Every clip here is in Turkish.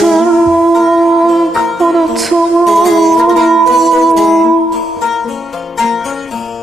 Unuttum, unuttum.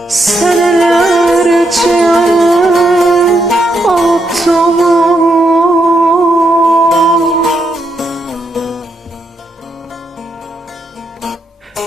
Senelerce unuttum.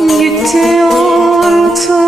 Gitti artık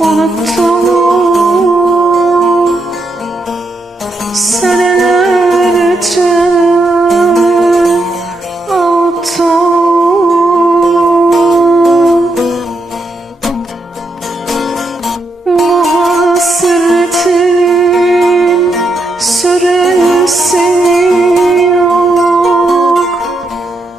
unuttum.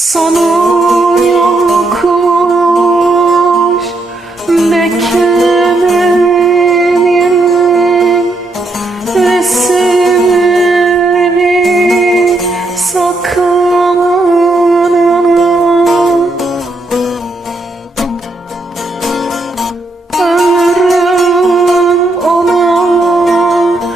Sana